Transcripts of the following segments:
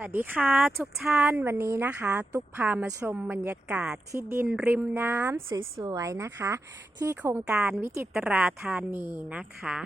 สวัสดีค่ะทุกท่านวันนี้นะคะ ตุกพามาชมบรรยากาศที่ดินริมน้ำสวยๆนะคะ ที่โครงการวิจิตราธานีนะคะ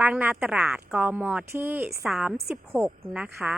บางนาตราดกมที่ 36 นะคะ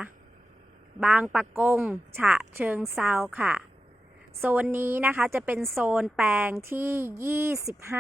บางปะกง ฉะเชิงเซาค่ะ โซนนี้นะคะจะเป็นโซนแปลงที่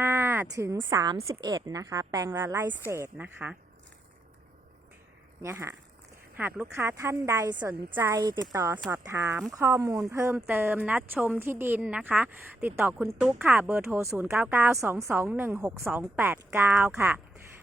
25 ถึง 31 นะคะ แปลงละไล่เศษนะคะ เนี่ยค่ะ หากลูกค้าท่านใดสนใจติดต่อสอบถามข้อมูลเพิ่มเติม นัดชมที่ดินนะคะ ติดต่อคุณตุ๊กค่ะเบอร์โทร 0992216289 ค่ะ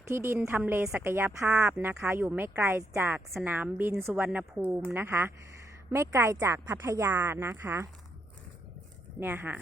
ที่ดินทำเลศักยภาพนะคะ อยู่ไม่ไกลจากสนามบินสุวรรณภูมินะคะ ไม่ไกลจากพัทยานะคะ เนี่ยค่ะ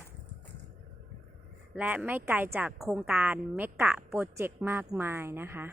และไม่ไกลจากโครงการเมกะโปรเจกต์มากมายนะคะ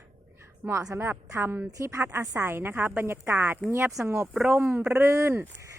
เหมาะสำหรับทำที่พักอาศัยนะคะ บรรยากาศเงียบสงบร่มรื่น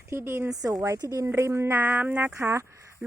ที่ดินสวยที่ดินริมน้ำนะคะ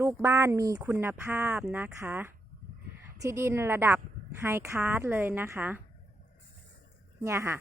ลูกบ้านมีคุณภาพนะคะ ที่ดินระดับไฮคลาสเลยนะคะ เนี่ยค่ะ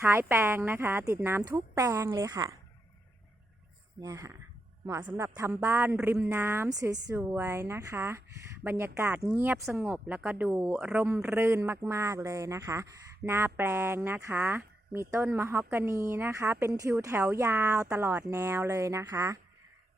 ท้ายแปลงนะคะ ติดน้ำทุกแปลงเลยค่ะ เนี่ยค่ะ เหมาะสำหรับทำบ้านริมน้ำสวยๆนะคะ บรรยากาศเงียบสงบแล้วก็ดูร่มรื่นมากๆเลยนะคะ หน้าแปลงนะคะ มีต้นมะฮอกกานีนะคะ เป็นทิวแถวยาวตลอดแนวเลยนะคะ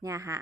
เนี่ยค่ะ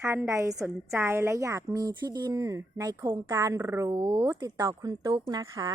ท่านใดสนใจและอยากมีที่ดินในโครงการหรูติดต่อคุณตุ๊กนะคะ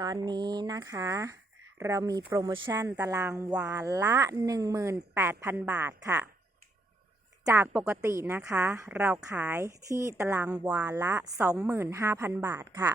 ตอนนี้นะคะ เรามีโปรโมชั่นตารางวาละ 18,000 บาทค่ะ จากปกตินะคะ เราขายที่ตารางวาละ 25,000 บาทค่ะ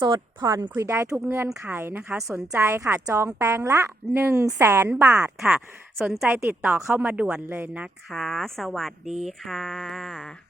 สดผ่อนคุยได้ทุกเงื่อนไขนะคะ สนใจค่ะจองแปลงละ 1 0 0 0 0แสนบาทค่ะ สนใจติดต่อเข้ามาด่วนเลยนะคะ สวัสดีค่ะ